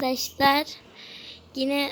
Arkadaşlar yine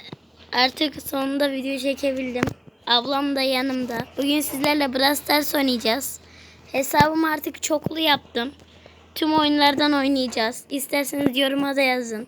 artık sonunda video çekebildim. Ablam da yanımda. Bugün sizlerle Brawl Stars oynayacağız. Hesabımı artık çoklu yaptım. Tüm oyunlardan oynayacağız. İsterseniz yoruma da yazın.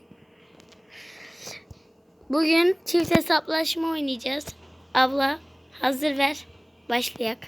Bugün çift hesaplaşma oynayacağız. Abla hazır ver. Başlayak.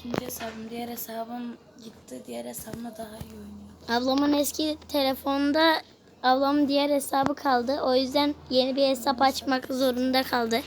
İkinci hesabım. Diğer hesabım gitti. Diğer hesabımla daha iyi oynuyor. Ablamın eski telefonda ablamın diğer hesabı kaldı. O yüzden yeni bir hesap açmak zorunda kaldı.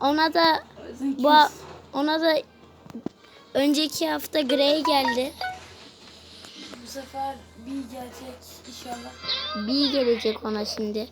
Ona da bu ona da önceki hafta Grey geldi. bu sefer bir gelecek inşallah. B gelecek ona şimdi.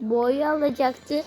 Boyu alacaktı.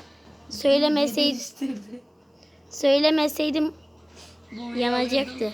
Söylemeseydim, Değiştirdi. Söylemeseydim Boyu yanacaktı.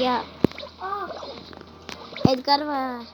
Ya Aa! Edgar var.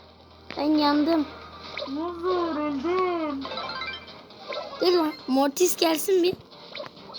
Ben yandım. Nasıl öldüm? Dur lan Mortis gelsin bir. Ben niye bana Edgar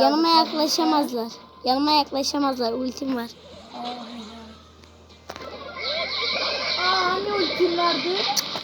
Yanıma yaklaşamazlar. Yanıma yaklaşamazlar. Ultim var. Aa hani ultim vardı?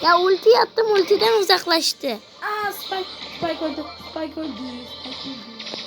Ya ulti attım ultiden uzaklaştı. Aa Spike. Spike öldü. Spike öldü. Spike öldü.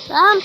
Tamam.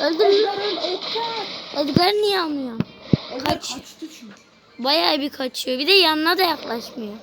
Öldüm. Edgar. Edgar. Edgar niye almıyor? Edgar Kaç. kaçtı çünkü. Bayağı bir kaçıyor. Bir de yanına da yaklaşmıyor.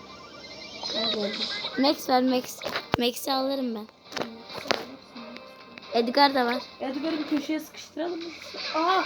Max var Max. Max'i alırım ben. Edgar da var. Edgar'ı bir köşeye sıkıştıralım mı? Aa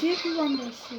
şey kullandı şey.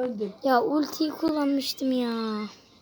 Öldü. Ya ultiyi kullanmıştım ya.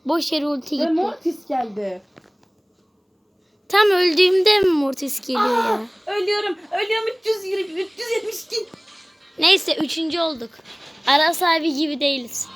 Boş yere ulti Ve gitti. Mortis geldi. Tam öldüğümde mi Mortis geliyor Aa, ya? ölüyorum. Ölüyorum 320 372. Neyse üçüncü olduk. Aras abi gibi değiliz.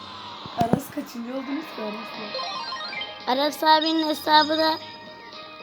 Aras kaçıncı oldunuz ki Aras'la? Aras abinin hesabı da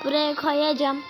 buraya koyacağım.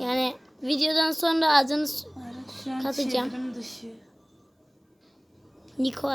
Yani videodan sonra adını an Katacağım. Niko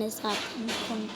hesabı. Ne komik.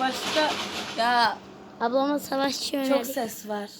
Başka ya Ablama savaşçı çok önerdik. ses var.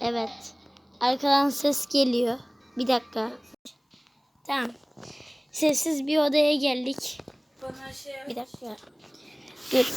Evet. Arkadan ses geliyor. Bir dakika. Tamam. Sessiz bir odaya geldik. Bana şey Bir dakika. Dur.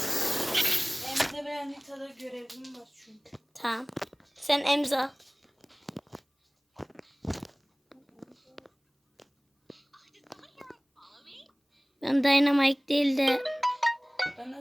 Emre ve Anita'da görevim var çünkü. Tamam. Sen emza. Ben Dynamite değil de Ben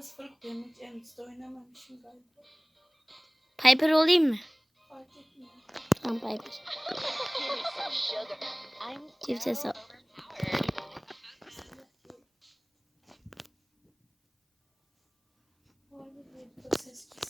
benim hiç Emre'de oynamamışım galiba. Piper olayım mı? Fark etmiyor. Tamam Piper. Çift hesap. Bu arada bir de ses kesin.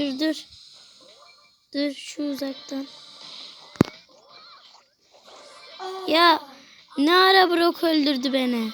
Dur dur. Dur şu uzaktan. Ya ne ara Brock öldürdü beni.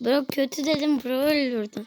Brock kötü dedim Brock öldürdü.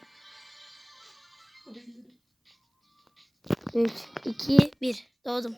3, 2, 1. Doğdum.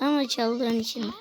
Ama çaldığın için.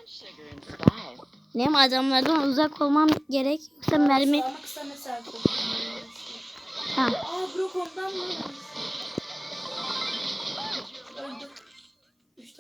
Mi adamlardan uzak olmam gerek yoksa mermi... Tamam. Aa Brock ondan mı?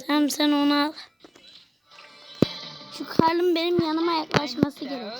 Tamam sen onu al. Şu Karl'ın benim yanıma yaklaşması gerek.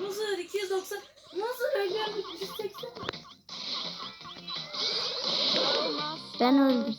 Muzur 290. Muzur ölüyorum 380. Ben öldüm.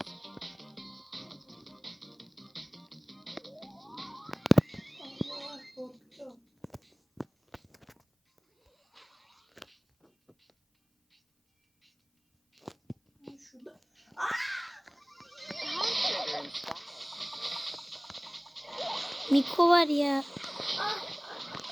Niko var ya.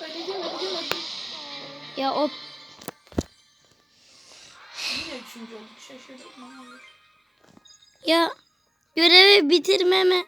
Öleceğim öleceğim öleceğim. Ya o Yine üçüncü olduk şaşırdım. ama. ya görevi bitirmeme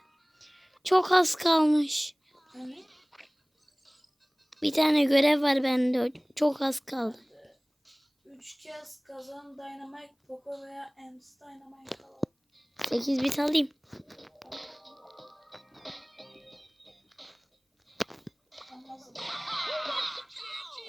Çok az kalmış. Hani? Bir tane görev var bende. Çok az kaldı. Üç kez kazan Dynamite, Poco veya Ems Dynamite alalım. 8 bit alayım.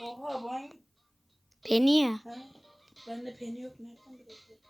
Oha bu hangi? Peni ya. Ha? Bende peni yok. Nereden bileyim?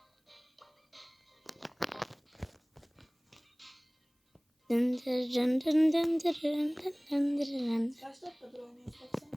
Dındırın dındırın dındırın Kaç dakikadır oynuyoruz baksana.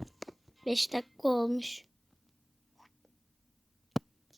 5 dakika olmuş.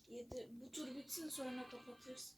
Yedi, bu tur bitsin sonra kapatırız.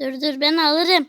Dur dur ben alırım.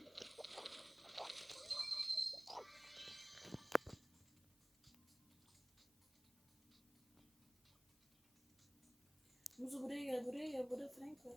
Muzu buraya gel buraya gel. Burada Frank var.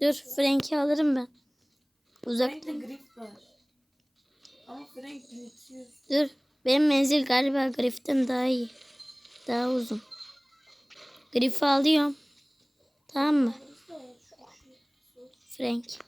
Dur Frank'i alırım ben. Uzakta. Frank'te grip var. Ama Frank 1200. Dur. Benim menzil galiba Griff'ten daha iyi. Daha uzun. Griff'i alıyorum. Tamam mı? Frank.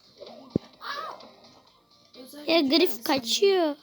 Ya grif kaçıyor.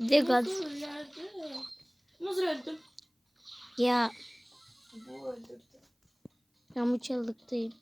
De gaz. Nasıl öldüm? Ya. Bu öldürdü. Ben çalıktayım.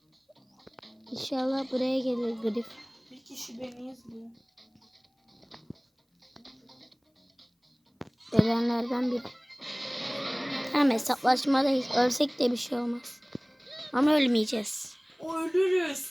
İnşallah buraya gelir grif. Bir kişi beni izliyor. Gelenlerden biri. Tamam hesaplaşmadayız. Ölsek de bir şey olmaz. Ama ölmeyeceğiz. Ölürüz.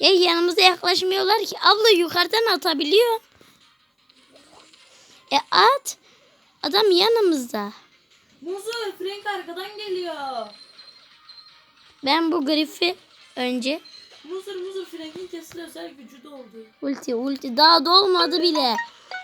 Ya yanımıza yaklaşmıyorlar ki. Abla yukarıdan atabiliyor. E at. Adam yanımızda. Muzur Frank arkadan geliyor. Ben bu grifi önce Muzur muzur Frank'in kesin özel gücü doldu. ulti ulti daha dolmadı bile.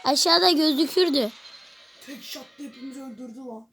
Aşağıda gözükürdü. Tek şatla hepimizi öldürdü lan.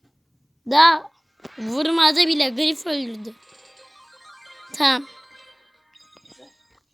Daha vurmadı bile grif öldürdü. Tamam.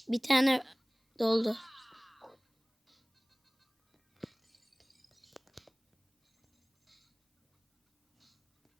Bir tane doldu.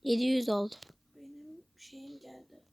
Yedi yüz oldu. Benim şeyim geldi.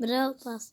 Bravo pas.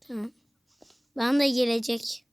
Tamam. Bana da gelecek.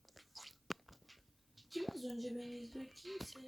Kim az önce beni izliyor? Kimse.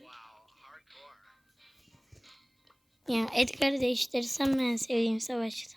Ya Edgar'ı değiştirirsem ben sevdiğim savaşçı.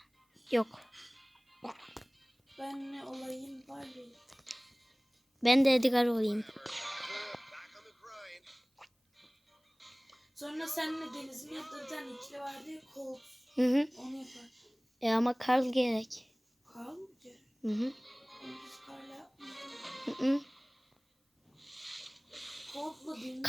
Yok. Ben ne olayım var ya. Ben de Edgar olayım. Sonra seninle Deniz'in yaptığı bir tane ikili vardı ya Colt. Hı hı. Onu yapar. E ama Karl gerek. Karl mı diyor? Hı hı.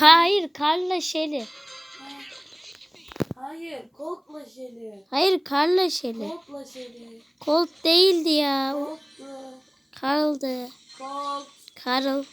Hayır karla şeli. Hayır koltla şeli. Hayır karla şeli. Koltla şeli. Kolt değildi ya. Kolttu. Karldı. Kolt. Karl.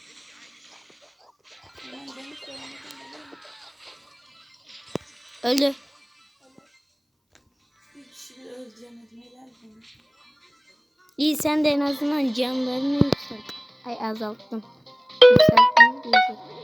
Öldü. İyi sen de en azından canlarını yükselt. Ay azalttın. Yükselttin. Yükselttin.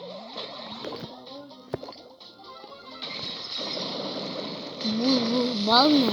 Bu, bu bal mı?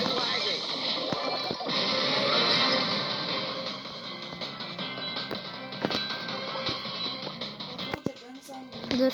Olacak ben sanmıyorum. Dur.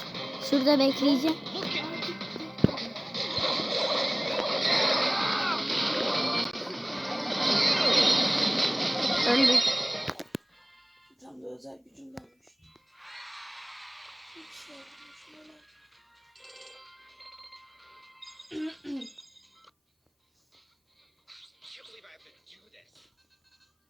Şurada bekleyeceğim. Öldü.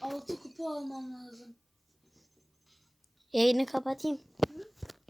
Altı kupa almam lazım. Yayını kapatayım.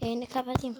Yayını kapatayım.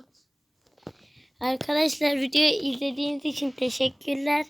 Arkadaşlar videoyu izlediğiniz için teşekkürler.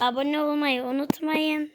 Abone olmayı unutmayın.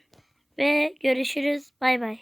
Ve görüşürüz. Bay bay.